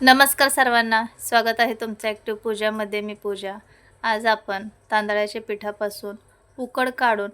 नमस्कार सर्वांना. स्वागत आहे तुमचं ॲक्टिव पूजामध्ये मी पूजा. आज आपण तांदळाच्या पिठापासून उकड काढून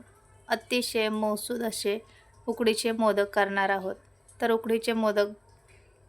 अतिशय मौसूद असे उकडीचे मोदक करणार आहोत. तर उकडीचे मोदक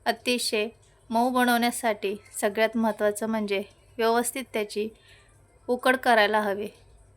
अतिशय मऊ बनवण्यासाठी सगळ्यात महत्त्वाचं म्हणजे व्यवस्थित त्याची उकड करायला हवी.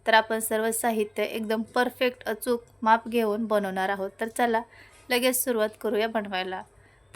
तर आपण सर्व साहित्य एकदम परफेक्ट अचूक माप घेऊन बनवणार आहोत. तर चला लगेच सुरुवात करूया बनवायला.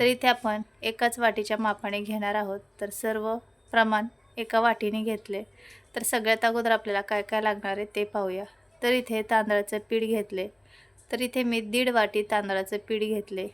तर इथे आपण एकाच वाटीच्या मापाने घेणार आहोत. तर सर्व प्रमाण एका वाटीने घेतले. तर सगळ्यात अगोदर आपल्याला काय काय लागणार आहे ते पाहूया. तर इथे तांदळाचं पीठ घेतले. तर इथे मी दीड वाटी तांदळाचं पीठ घेतले.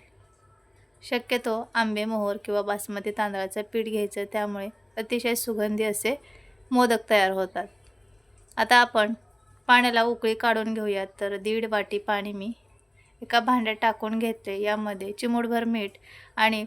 शक्यतो आंबे मोहर किंवा बासमती तांदळाचं पीठ घ्यायचं त्यामुळे अतिशय सुगंधी असे मोदक तयार होतात. आता आपण पाण्याला उकळी काढून घेऊयात. तर दीड वाटी पाणी मी एका भांड्यात टाकून घेतले यामध्ये चिमूटभर मीठ आणि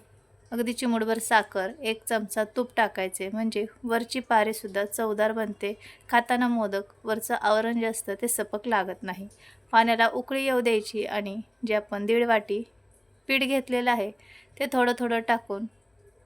अगदी चिमूटभर साखर एक चमचा तूप टाकायचे. म्हणजे वरची पारीसुद्धा चवदार बनते. खाताना मोदक वरचं आवरण जे असतं ते सपक लागत नाही. पाण्याला उकळी येऊ द्यायची आणि जे आपण दीड वाटी पीठ घेतलेलं आहे ते थोडं थोडं टाकून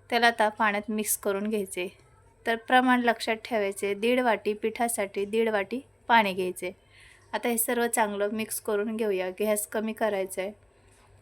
त्याला आता पाण्यात मिक्स करून घ्यायचे. तर प्रमाण लक्षात ठेवायचे दीड वाटी पिठासाठी दीड वाटी पाणी घ्यायचे. आता हे सर्व चांगलं मिक्स करून घेऊया. गॅस कमी करायचा आहे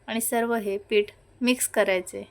आणि सर्व हे पीठ मिक्स करायचे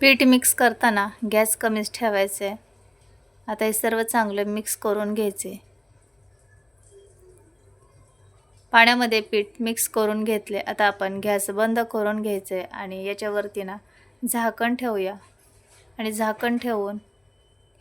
पीठ मिक्स करताना गॅस कमीच ठेवायचे आहे आता हे सर्व चांगलं मिक्स करून घ्यायचे पाण्यामध्ये पीठ मिक्स करून घेतले. आता आपण गॅस बंद करून घ्यायचे आणि याच्यावरती ना झाकण ठेवूया. आणि झाकण ठेवून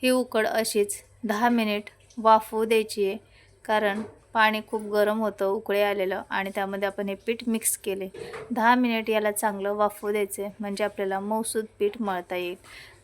ही उकड अशीच दहा मिनिट वाफवू द्यायची आहे कारण पाणी खूप गरम होतं उकळे आलेलं आणि त्यामध्ये आपण हे पीठ मिक्स केले. दहा मिनिट याला चांगलं वाफू द्यायचे म्हणजे आपल्याला मऊसूद पीठ मळता येईल.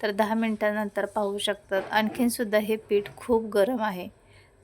तर दहा मिनटानंतर पाहू शकतात आणखीनसुद्धा हे पीठ खूप गरम आहे.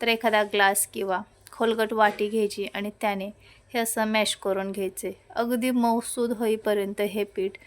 तर एखादा ग्लास किंवा खोलगट वाटी घ्यायची आणि त्याने हे असं मॅश करून घ्यायचे. अगदी मऊसूद होईपर्यंत हे पीठ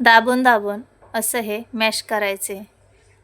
दाबून दाबून असं हे मॅश करायचे.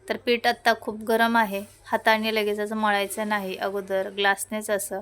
तर पीठ आत्ता खूप गरम आहे. हाताने लगेच असं मळायचं नाही. अगोदर ग्लासनेच असं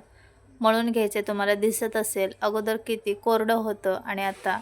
मळून घ्यायचे. तुम्हाला दिसत असेल. अगोदर किती कोरडं होतं आणि आता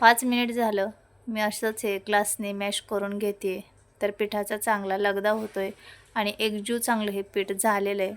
पाच मिनिट झालं. मी असंच हे ग्लासने मॅश करून घेते तर पिठाचा चांगला लगदा होतो आहे आणि एकजू चांगलं हे पीठ झालेलं आहे.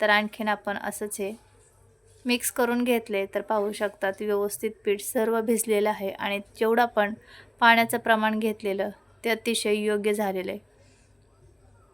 तर आणखीन आपण असंच हे मिक्स करून घेतले तर पाहू शकतात व्यवस्थित पीठ सर्व भिजलेलं आहे आणि जेवढं आपण पाण्याचं प्रमाण घेतलेलं ते अतिशय योग्य झालेलं आहे.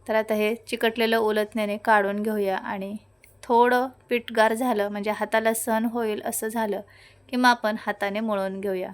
तर आता हे चिकटलेलं ओलतण्याने काढून घेऊया आणि थोडं पीठगार झालं म्हणजे हाताला सण होईल असं झालं की मग आपण हाताने मळून घेऊया.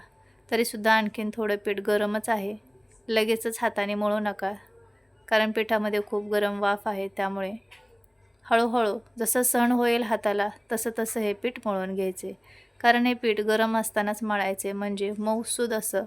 तरीसुद्धा आणखीन थोडं पीठ गरमच आहे. लगेचच हाताने मळू नका कारण पिठामध्ये खूप गरम वाफ आहे त्यामुळे. हळूहळू जसं सण होईल हाताला तसं तसं हे पीठ मळून घ्यायचे कारण हे पीठ गरम असतानाच मळायचे म्हणजे मऊसूद असं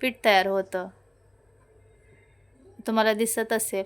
पीठ तयार होतं. तुम्हाला दिसत असेल.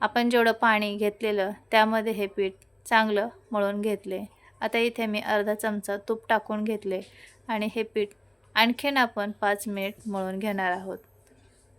आपण जेवढं पाणी घेतलेलं त्यामध्ये हे पीठ चांगलं मळून घेतले. आता इथे मी अर्धा चमचा तूप टाकून घेतले आणि हे पीठ आणखीन आपण पाच मिनिट मळून घेणार आहोत.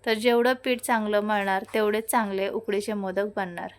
तर जेवढं पीठ चांगलं मळणार तेवढेच चांगले उकडीचे मोदक बनणार.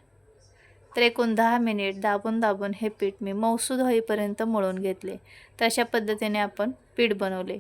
तर एकूण दहा मिनिट दाबून दाबून हे पीठ मी मौसूद होईपर्यंत मळून घेतले. तर अशा पद्धतीने आपण पीठ बनवले.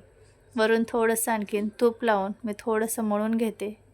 वरून थोडंसं आणखीन तूप लावून मी थोडंसं मळून घेते.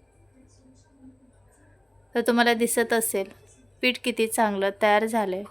तर तुम्हाला दिसत असेल. पीठ किती चांगलं तयार झालं आहे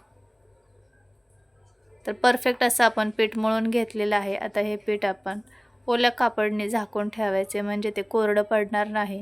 तर परफेक्ट असं आपण पीठ मळून घेतलेलं आहे. आता हे पीठ आपण ओल्या कापडने झाकून ठेवायचे. म्हणजे ते कोरडं पडणार नाही.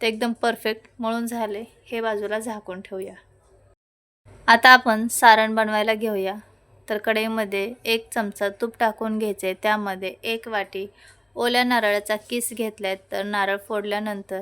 ते एकदम परफेक्ट मळून झाले. हे बाजूला झाकून ठेवूया. आता आपण सारण बनवायला घेऊया. तर कढईमध्ये एक चमचा तूप टाकून घ्यायचे. त्यामध्ये एक वाटी ओल्या नारळाचा किस घेतला आहे तर नारळ फोडल्यानंतर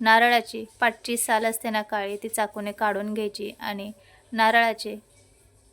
नारळाची पाठची साल असते ना काळी ती चाकूने काढून घ्यायची आणि नारळाचे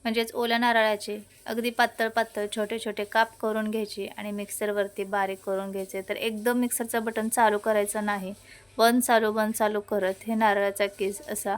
म्हणजेच ओल्या नारळाचे अगदी पातळ पातळ छोटे छोटे काप करून घ्यायचे आणि मिक्सरवरती बारीक करून घ्यायचे. तर एकदम मिक्सरचं बटन चालू करायचं नाही. बंद चालू बंद चालू करत हे नारळाचा केस असा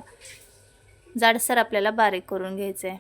जाडसर आपल्याला बारीक करून घ्यायचं आहे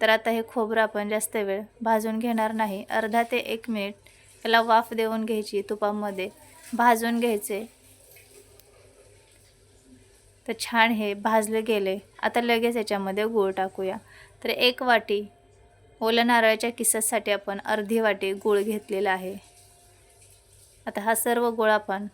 तर आता हे खोबरं आपण जास्त वेळ भाजून घेणार नाही. अर्धा ते एक मिनिट याला वाफ देऊन घ्यायची तुपामध्ये. भाजून घ्यायचे. तर छान हे भाजले गेले. आता लगेच याच्यामध्ये गूळ टाकूया. तर एक वाटी ओल्या नारळाच्या किसासाठी आपण अर्धी वाटी गूळ घेतलेला आहे. आता हा सर्व गूळ आपण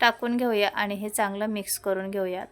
टाकून घेऊया आणि हे चांगलं मिक्स करून घेऊयात.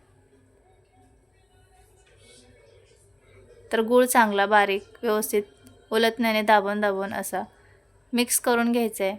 तर गूळ चांगला बारीक व्यवस्थित उलटण्याने दाबून दाबून असा मिक्स करून घ्यायचं आहे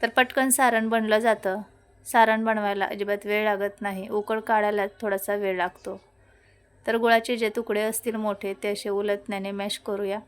तर पटकन सारण बनलं जातं. सारण बनवायला अजिबात वेळ लागत नाही. उकळ काढायला थोडासा वेळ लागतो. तर गुळाचे जे तुकडे असतील मोठे ते असे उलटण्याने मॅश करूया.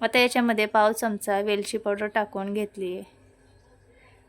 आता याच्यामध्ये पाव चमचा वेलची पावडर टाकून घेतली. आहे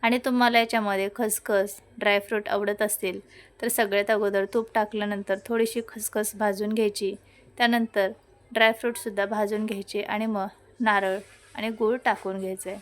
आणि तुम्हाला याच्यामध्ये खसखस ड्रायफ्रूट आवडत असतील तर सगळ्यात अगोदर तूप टाकल्यानंतर थोडीशी खसखस भाजून घ्यायची. त्यानंतर ड्रायफ्रूटसुद्धा भाजून घ्यायचे आणि मग नारळ आणि गूळ टाकून घ्यायचं. आहे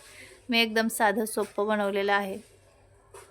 मी एकदम साधं सोपं बनवलेलं आहे.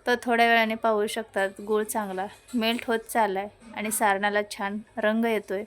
तर थोड्या वेळाने पाहू शकतात. गूळ चांगला मेल्ट होत चालला आहे आणि सारणाला छान रंग येतो आहे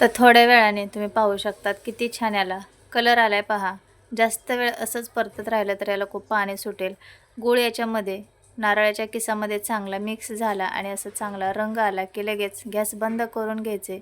तर थोड्या वेळाने तुम्ही पाहू शकतात किती छान याला कलर आला आहे पहा. जास्त वेळ असंच परतत राहिलं तर याला खूप पाणी सुटेल. गूळ याच्यामध्ये नारळाच्या किसामध्ये चांगला मिक्स झाला आणि असं चांगला रंग आला की लगेच गॅस बंद करून घ्यायचे.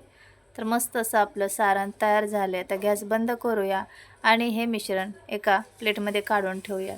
तर मस्त असं आपलं सारण तयार झालं आहे तर गॅस बंद करूया आणि हे मिश्रण एका प्लेटमध्ये काढून ठेवूया.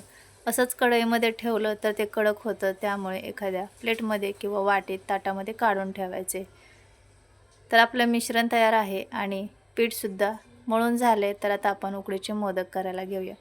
असंच कढईमध्ये ठेवलं तर ते कडक होतं त्यामुळे एखाद्या प्लेटमध्ये किंवा वाटीत ताटामध्ये काढून ठेवायचे. तर आपलं मिश्रण तयार आहे आणि पीठसुद्धा मळून झाले तर आता आपण उकडीचे मोदक करायला घेऊया.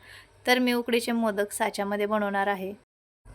तर मी उकडीचे मोदक साच्यामध्ये बनवणार आहे.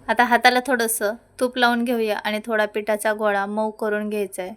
आता हाताला थोडंसं तूप लावून घेऊया आणि थोडा पिठाचा गोळा मऊ करून घ्यायचा आहे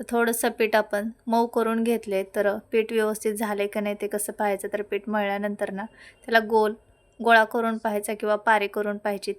थोडंसं पीठ आपण मऊ करून घेतले तर पीठ व्यवस्थित झाले का नाही ते कसं पाहायचं तर पीठ मळल्यानंतर ना त्याला गोल गोळा करून पाहायचा किंवा पारे करून पाहायची.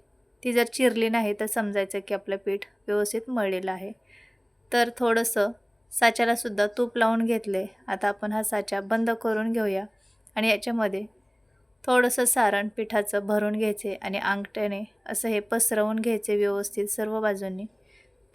ती जर चिरली नाही तर समजायचं की आपलं पीठ व्यवस्थित मळलेलं आहे. तर थोडंसं साच्यालासुद्धा तूप लावून घेतले आता आपण हा साचा बंद करून घेऊया. आणि याच्यामध्ये थोडंसं सारण पिठाचं भरून घ्यायचे आणि अंगठ्याने असं हे पसरवून घ्यायचे व्यवस्थित सर्व बाजूंनी.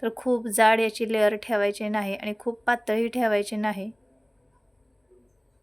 तर खूप जाड याची लेअर ठेवायची नाही आणि खूप पातळही ठेवायची नाही.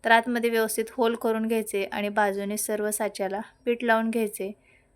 तर आतमध्ये व्यवस्थित होल करून घ्यायचे आणि बाजूने सर्व साच्याला पीठ लावून घ्यायचे.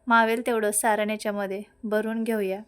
मावेल तेवढं सारण याच्यामध्ये भरून घेऊया.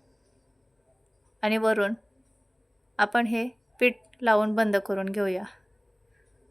आणि वरून आपण हे पीठ लावून बंद करून घेऊया.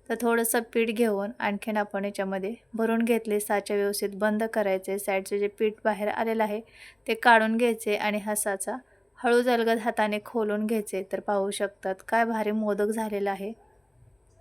तर थोडंसं पीठ घेऊन आणखीन आपण याच्यामध्ये भरून घेतले साचा व्यवस्थित बंद करायचे साईडचे जे पीठ बाहेर आलेलं आहे ते काढून घ्यायचे आणि हा साचा हळू जलगद हाताने खोलून घ्यायचे. तर पाहू शकतात काय भारी मोदक झालेला आहे.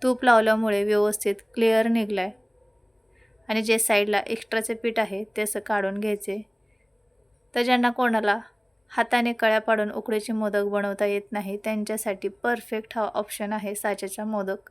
तूप लावल्यामुळे व्यवस्थित क्लिअर निघला आहे आणि जे साईडला एक्स्ट्राचे पीठ आहे ते असं काढून घ्यायचे. तर ज्यांना कोणाला हाताने कळ्या पाडून उकडीचे मोदक बनवता येत नाही त्यांच्यासाठी परफेक्ट हा ऑप्शन आहे साच्याचा मोदक.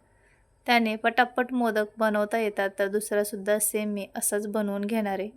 त्याने पटापट मोदक बनवता येतात तर दुसरासुद्धा सेम मी असंच बनवून घेणार आहे.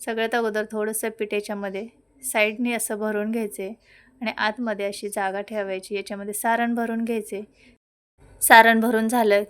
सगळ्यात अगोदर थोडंसं पीठ याच्यामध्ये साईडने असं भरून घ्यायचे आणि आतमध्ये अशी जागा ठेवायची याच्यामध्ये सारण भरून घ्यायचे. सारण भरून झालं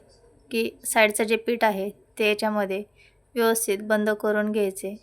की साईडचं जे पीठ आहे ते याच्यामध्ये व्यवस्थित बंद करून घ्यायचे.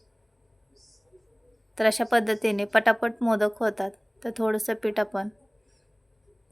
तर अशा पद्धतीने पटापट मोदक होतात. तर थोडंसं पीठ आपण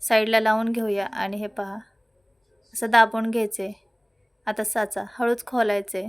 साईडला लावून घेऊया आणि हे पहा. असं दाबून घ्यायचे. आता साचा हळूच खोलायचे.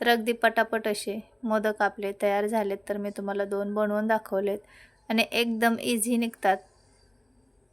तर अगदी पटापट असे मोदक आपले तयार झालेत. तर मी तुम्हाला दोन बनवून दाखवलेत. आणि एकदम इझी निघतात.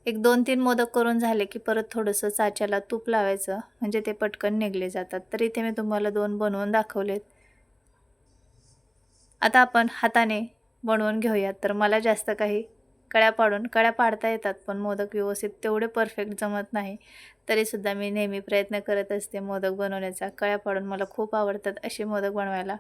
एक दोन तीन मोदक करून झाले की परत थोडंसं चाच्याला तूप लावायचं. म्हणजे ते पटकन निघले जातात. तर इथे मी तुम्हाला दोन बनवून दाखवलेत. आता आपण हाताने बनवून घेऊयात. तर मला जास्त काही कळ्या पाडून कळ्या पाडता येतात पण मोदक व्यवस्थित तेवढे परफेक्ट जमत नाही. तरीसुद्धा मी नेहमी प्रयत्न करत असते मोदक बनवण्याचा. कळ्या पाडून मला खूप आवडतात असे मोदक बनवायला.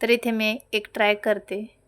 तर इथे मी एक ट्राय करते.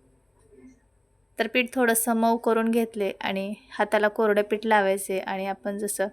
तर पीठ थोडंसं मऊ करून घेतले आणि हाताला कोरडं पीठ लावायचे आणि आपण जसं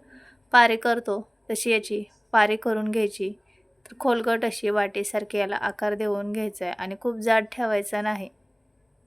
पारे करतो तशी याची पारे करून घ्यायची. तर खोलगट अशी वाटीसारखी याला आकार देऊन घ्यायचा आहे आणि खूप जाड ठेवायचा नाही.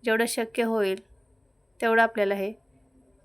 जेवढं शक्य होईल तेवढं आपल्याला हे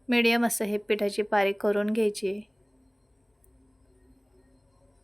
मीडियम असं हे पिठाची पारी करून घ्यायची. आहे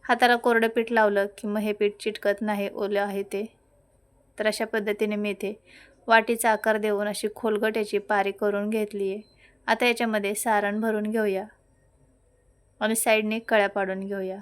हाताला कोरडं पीठ लावलं की मग हे पीठ चिटकत नाही ओलं आहे ते. तर अशा पद्धतीने मी इथे वाटीचा आकार देऊन अशी खोलगट याची पारी करून घेतली आहे आता याच्यामध्ये सारण भरून घेऊया. आणि साईडने कळ्या पाडून घेऊया.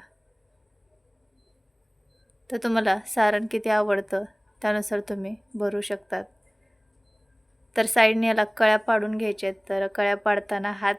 तर तुम्हाला सारण किती आवडतं त्यानुसार तुम्ही भरू शकतात. तर साईडने याला कळ्या पाडून घ्यायच्या आहेत. तर कळ्या पाडताना हात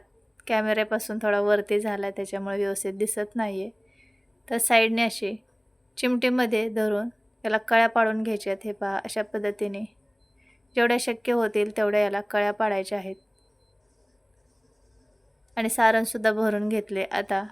कॅमेऱ्यापासून थोडा वरती झाला आहे त्याच्यामुळे व्यवस्थित दिसत नाही आहे तर साईडने असे चिमटीमध्ये धरून याला कळ्या पाडून घ्यायच्या आहेत. हे पहा अशा पद्धतीने जेवढ्या शक्य होतील तेवढ्या याला कळ्या पाडायच्या आहेत. आणि सारणसुद्धा भरून घेतले. आता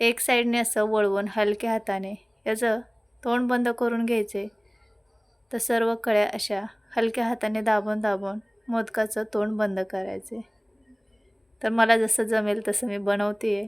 एक साईडने असं वळवून हलक्या हाताने याचं तोंड बंद करून घ्यायचे. तर सर्व कळ्या अशा हलक्या हाताने दाबून दाबून मोदकाचं तोंड बंद करायचे. तर मला जसं जमेल तसं मी बनवते आहे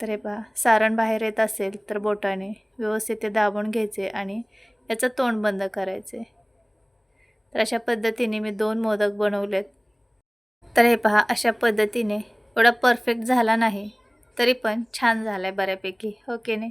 तर हे पहा सारण बाहेर येत असेल तर बोटाने व्यवस्थित ते दाबून घ्यायचे आणि याचं तोंड बंद करायचे तर अशा पद्धतीने मी दोन मोदक बनवलेत. तर हे पहा अशा पद्धतीने एवढा परफेक्ट झाला नाही तरी पण छान झाला आहे बऱ्यापैकी हो की नाही?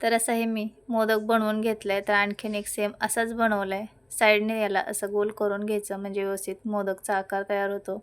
तर असं हे मी मोदक बनवून घेतलं आहे तर आणखीन एक सेम असाच बनवला आहे साईडने याला असं गोल करून घ्यायचं म्हणजे व्यवस्थित मोदकचा आकार तयार होतो.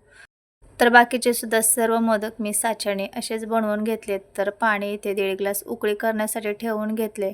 तर बाकीचे सुद्धा सर्व मोदक मी साच्याने असेच बनवून घेतलेत. तर पाणी इथे दीड ग्लास उकळी करण्यासाठी ठेवून घेतले.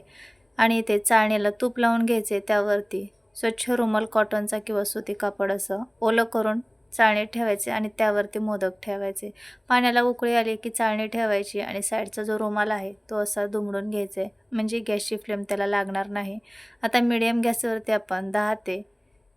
आणि इथे चाळणीला तूप लावून घ्यायचे त्यावरती. स्वच्छ रुमाल कॉटनचा किंवा सुती कापड असं. ओलं करून चाळणी ठेवायचे आणि त्यावरती मोदक ठेवायचे. पाण्याला उकळी आली की चाळणी ठेवायची आणि साईडचा जो रुमाल आहे तो असा दुमडून घ्यायचा. आहे म्हणजे गॅसची फ्लेम त्याला लागणार नाही. आता मिडियम गॅसवरती आपण दहा ते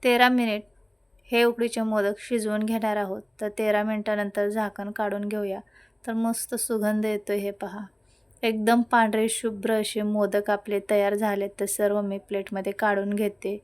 तेरा मिनिट हे उकडीचे मोदक शिजवून घेणार आहोत. तर तेरा मिनटानंतर झाकण काढून घेऊया. तर मस्त सुगंध येतो हे पहा. एकदम पांढरे शुभ्र असे मोदक आपले तयार झालेत तर सर्व मी प्लेटमध्ये काढून घेते.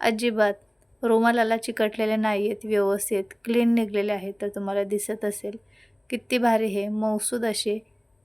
अजिबात रुमालाला चिकटलेले नाही आहेत व्यवस्थित. क्लीन निघलेले आहेत तर तुम्हाला दिसत असेल. किती भारी हे मौसूद असे.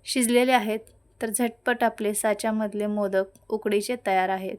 शिजलेले आहेत तर झटपट आपले साच्यामधले मोदक उकडीचे तयार आहेत.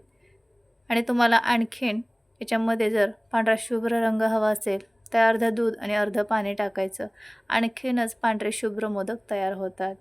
आणि तुम्हाला आणखीन याच्यामध्ये जर पांढरा शुभ्र रंग हवा असेल तर अर्धं दूध आणि अर्धं पाणी टाकायचं. आणखीनच पांढरे शुभ्र मोदक तयार होतात.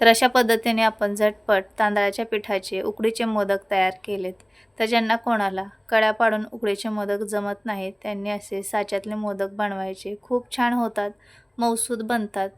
तर अशा पद्धतीने आपण झटपट तांदळाच्या पिठाचे उकडीचे मोदक तयार केलेत. तर ज्यांना कोणाला कळ्या पाडून उकडीचे मोदक जमत नाहीत त्यांनी असे साच्यातले मोदक बनवायचे. खूप छान होतात मौसूद बनतात.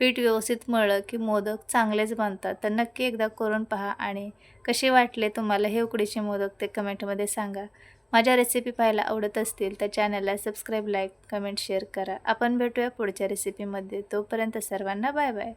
पीठ व्यवस्थित मळलं की मोदक चांगलेच बनतात. तर नक्की एकदा करून पहा आणि कसे वाटले तुम्हाला हे उकडीचे मोदक ते कमेंटमध्ये सांगा. माझ्या रेसिपी पाहायला आवडत असतील तर चॅनलला सबस्क्राईब लाईक कमेंट शेअर करा. आपण भेटूया पुढच्या रेसिपीमध्ये तोपर्यंत सर्वांना बाय बाय